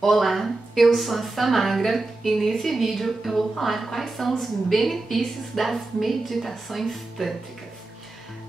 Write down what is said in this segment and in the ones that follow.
Olá, eu sou a Samagra e nesse vídeo eu vou falar quais são os benefícios das meditações tântricas.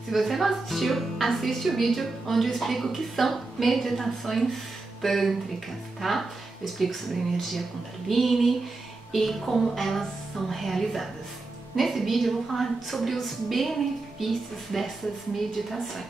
Se você não assistiu, assiste o vídeo onde eu explico o que são meditações tântricas, tá? Eu explico sobre a energia Kundalini e como elas são realizadas. Nesse vídeo eu vou falar sobre os benefícios dessas meditações,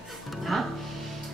tá?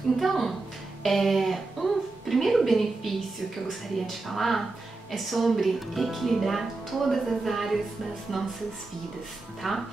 Então, é, um primeiro benefício que eu gostaria de falar é sobre equilibrar todas as áreas das nossas vidas, tá?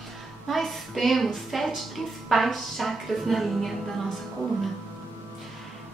Nós temos sete principais chakras na linha da nossa coluna.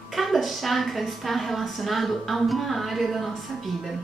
Cada chakra está relacionado a uma área da nossa vida.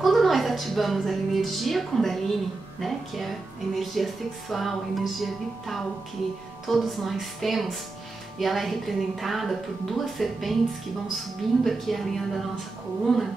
Quando nós ativamos a energia Kundalini, né, que é a energia sexual, a energia vital que todos nós temos, e ela é representada por duas serpentes que vão subindo aqui a linha da nossa coluna,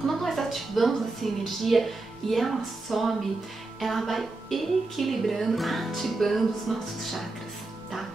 quando nós ativamos essa energia e ela sobe, ela vai equilibrando, ativando os nossos chakras, tá?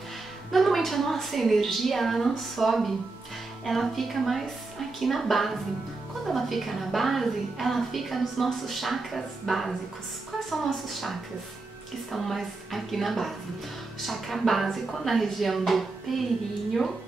Normalmente a nossa energia ela não sobe, ela fica mais aqui na base. Quando ela fica na base, ela fica nos nossos chakras básicos. Quais são nossos chakras? Que estão mais aqui na base. O chakra básico na região do períneo,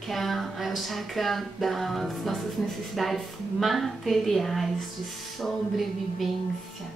que é, é o chakra das nossas necessidades materiais, de sobrevivência.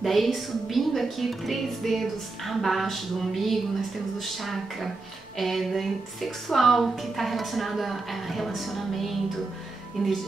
Daí subindo aqui três dedos abaixo do umbigo, nós temos o chakra é, sexual, que está relacionado a, a relacionamento,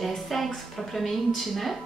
é, sexo propriamente, né?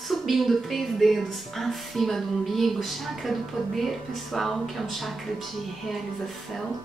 Subindo três dedos acima do umbigo, chakra do poder pessoal, que é um chakra de realização.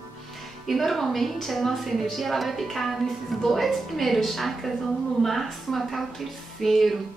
E normalmente a nossa energia ela vai ficar nesses dois primeiros chakras ou no máximo até o terceiro.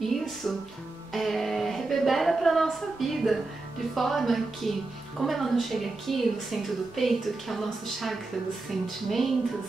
Isso é, reverbera para a nossa vida, de forma que, como ela não chega aqui no centro do peito, que é o nosso chakra dos sentimentos,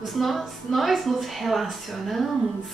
os nós, nós nos relacionamos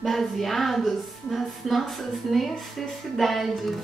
baseados nas nossas necessidades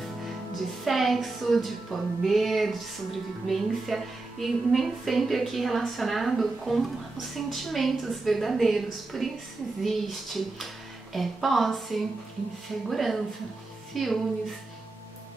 de sexo, de poder, de sobrevivência e nem sempre aqui relacionado com os sentimentos verdadeiros. Por isso existe é, posse, insegurança, ciúmes,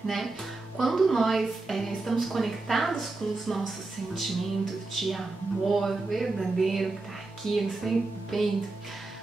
né? Quando nós é, estamos conectados com os nossos sentimentos de amor verdadeiro que está aqui no seu peito,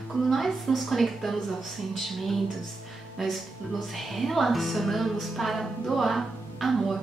quando nós nos conectamos aos sentimentos, nós nos relacionamos para doar amor,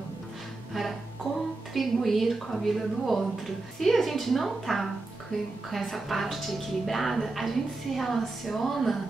para contribuir com a vida do outro. Se a gente não tá com essa parte equilibrada, a gente se relaciona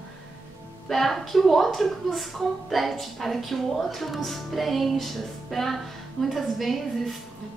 para que o outro nos complete, para que o outro nos preencha, para muitas vezes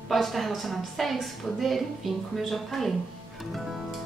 pode estar relacionado ao sexo, poder, enfim, como eu já falei.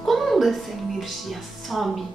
Quando essa energia sobe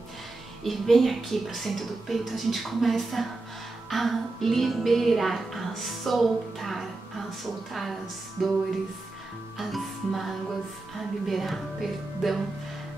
e vem aqui para o centro do peito, a gente começa a liberar, a soltar, a soltar as dores, as mágoas, a liberar perdão,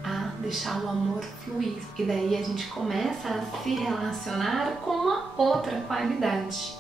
a deixar o amor fluir. E daí a gente começa a se relacionar com uma outra qualidade.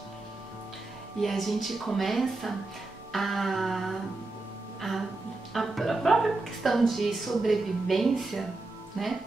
E a gente começa a a, a, a própria questão de sobrevivência, né?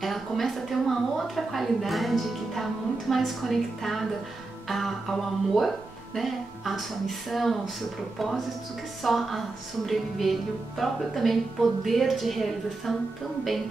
Ela começa a ter uma outra qualidade que está muito mais conectada a, ao amor, né? À sua missão, ao seu propósito, do que só a sobreviver. E o próprio também poder de realização também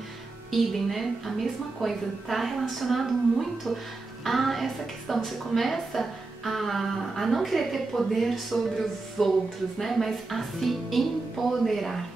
idem, né? A mesma coisa, está relacionado muito a essa questão. Você começa a, a não querer ter poder sobre os outros, né? Mas a se empoderar.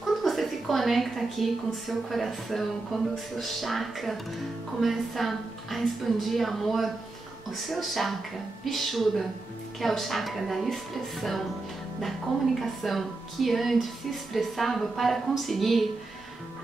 Quando você se conecta aqui com o seu coração, quando o seu chakra começa a expandir amor, o seu chakra Vishuddha, que é o chakra da expressão, da comunicação, que antes se expressava para conseguir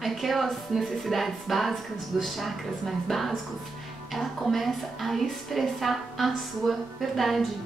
aquelas necessidades básicas dos chakras mais básicos, ela começa a expressar a sua verdade.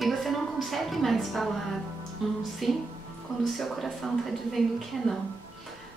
E você não consegue mais falar um sim quando o seu coração está dizendo que é não.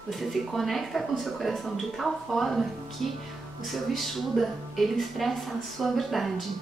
Você se conecta com o seu coração de tal forma que o seu Vishuddha, ele expressa a sua verdade.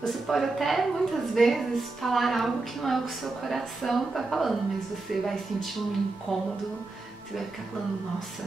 Você pode até muitas vezes falar algo que não é o que o seu coração está falando, mas você vai sentir um incômodo, você vai ficar falando, nossa,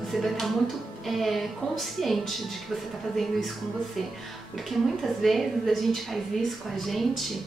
Você vai estar muito é, consciente de que você está fazendo isso com você. Porque muitas vezes a gente faz isso com a gente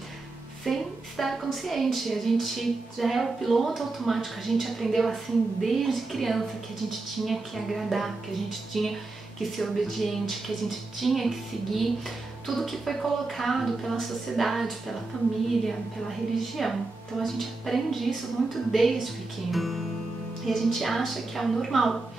sem estar consciente. A gente já é o piloto automático, a gente aprendeu assim desde criança que a gente tinha que agradar, que a gente tinha que ser obediente, que a gente tinha que seguir tudo que foi colocado pela sociedade, pela família, pela religião. Então a gente aprende isso muito desde pequeno. E a gente acha que é o normal.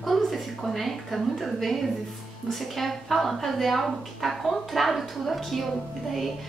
Quando você se conecta, muitas vezes você quer falar, fazer algo que está contrário a tudo aquilo. E daí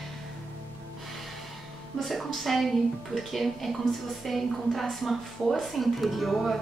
você consegue, porque é como se você encontrasse uma força interior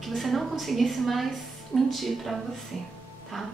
que você não conseguisse mais mentir para você, tá?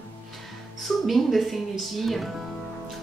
Subindo essa energia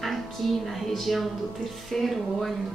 aqui na região do terceiro olho,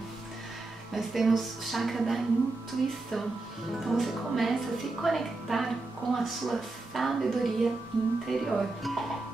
nós temos o chakra da intuição. Então você começa a se conectar com a sua sabedoria interior.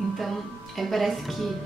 Então é, parece que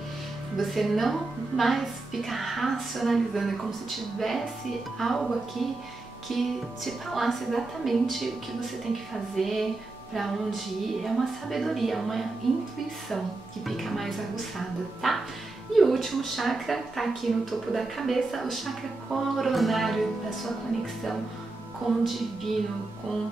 você não mais fica racionalizando, é como se tivesse algo aqui que te falasse exatamente o que você tem que fazer, para onde ir. É uma sabedoria, uma intuição que fica mais aguçada, tá? E o último chakra está aqui no topo da cabeça, o chakra coronário, da sua conexão com o divino, com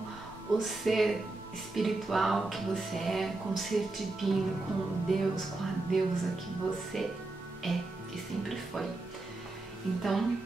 o ser espiritual que você é, com o ser divino, com Deus, com a deusa que você é e sempre foi. Então,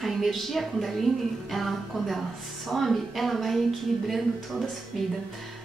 a energia Kundalini, ela, quando ela some, ela vai equilibrando toda a sua vida.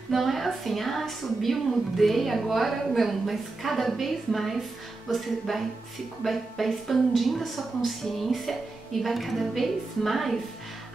Não é assim, ah, subiu, mudei agora, não, mas cada vez mais você vai, se, vai, vai expandindo a sua consciência e vai cada vez mais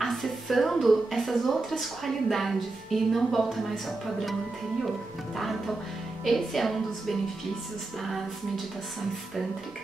acessando essas outras qualidades e não volta mais ao padrão anterior, tá? Então, esse é um dos benefícios das meditações tântricas,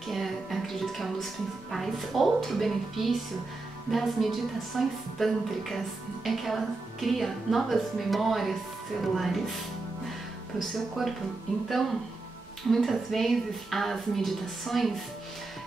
que é, acredito que é um dos principais. Outro benefício das meditações tântricas é que ela cria novas memórias celulares para o seu corpo. Então, muitas vezes as meditações,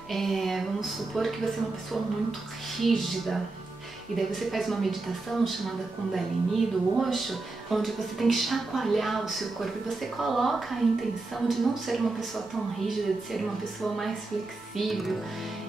é, vamos supor que você é uma pessoa muito rígida, e daí você faz uma meditação chamada Kundalini do Osho, onde você tem que chacoalhar o seu corpo e você coloca a intenção de não ser uma pessoa tão rígida, de ser uma pessoa mais flexível.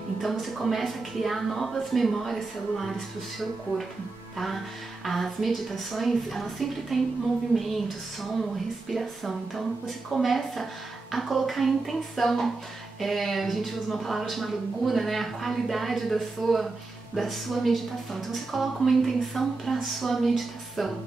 Então você começa a criar novas memórias celulares para o seu corpo. Tá? As meditações, elas sempre têm movimento, som, respiração. Então você começa a colocar intenção. É, a gente usa uma palavra chamada guna, né? A qualidade da sua da sua meditação. Então você coloca uma intenção para a sua meditação.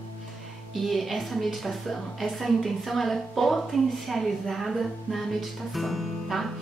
E essa meditação, essa intenção, ela é potencializada na meditação, tá?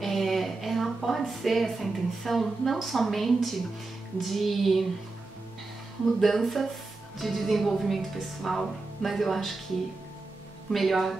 É, ela pode ser essa intenção não somente de mudanças de desenvolvimento pessoal, mas eu acho que o melhor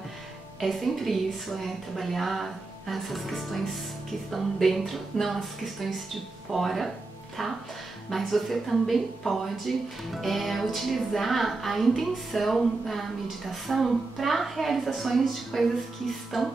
é sempre isso, é trabalhar essas questões que estão dentro, não as questões de fora, tá? Mas você também pode é, utilizar a intenção da meditação para realizações de coisas que estão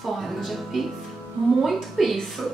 fora. Eu já fiz muito isso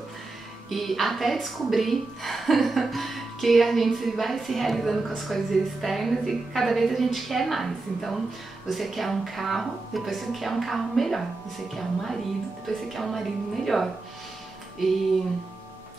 e até descobrir que a gente vai se realizando com as coisas externas e cada vez a gente quer mais. Então, você quer um carro, depois você quer um carro melhor. Você quer um marido, depois você quer um marido melhor. E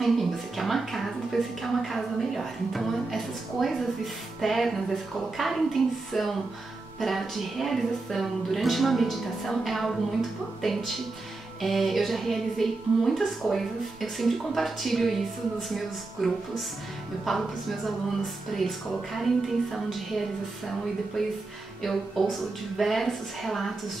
enfim, você quer uma casa, depois você quer uma casa melhor. Então, essas coisas externas, esse colocar intenção para de realização durante uma meditação é algo muito potente. É, eu já realizei muitas coisas, eu sempre compartilho isso nos meus grupos. Eu falo para os meus alunos para eles colocarem intenção de realização e depois eu ouço diversos relatos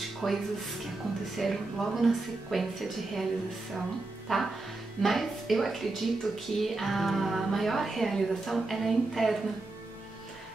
de coisas que aconteceram logo na sequência de realização, tá? Mas eu acredito que a maior realização é interna.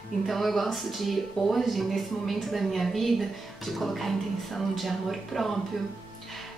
Então eu gosto de hoje, nesse momento da minha vida, de colocar a intenção de amor próprio.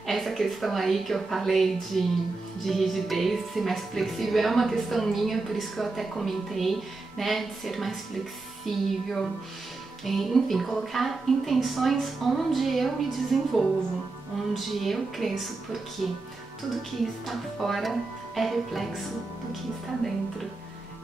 Essa questão aí que eu falei de, de rigidez, de ser mais flexível, é uma questão minha, por isso que eu até comentei, né, de ser mais flexível. Enfim, colocar intenções onde eu me desenvolvo, onde eu cresço, porque tudo que está fora é reflexo do que está dentro.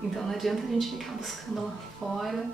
Então não adianta a gente ficar buscando lá fora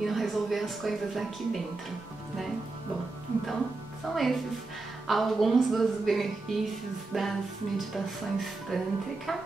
e não resolver as coisas aqui dentro, né? Bom, então são esses alguns dos benefícios das meditações tântrica.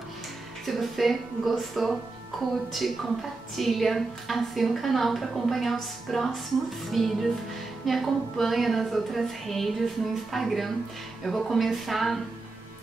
Se você gostou, curte, compartilha, assina o canal para acompanhar os próximos vídeos. Me acompanha nas outras redes, no Instagram. Eu vou começar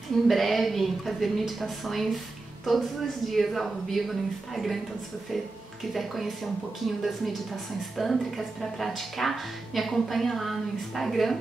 em breve fazer meditações todos os dias ao vivo no Instagram, então se você quiser conhecer um pouquinho das meditações tântricas para praticar, me acompanha lá no Instagram.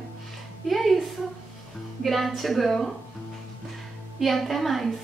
E é isso. Gratidão e até mais.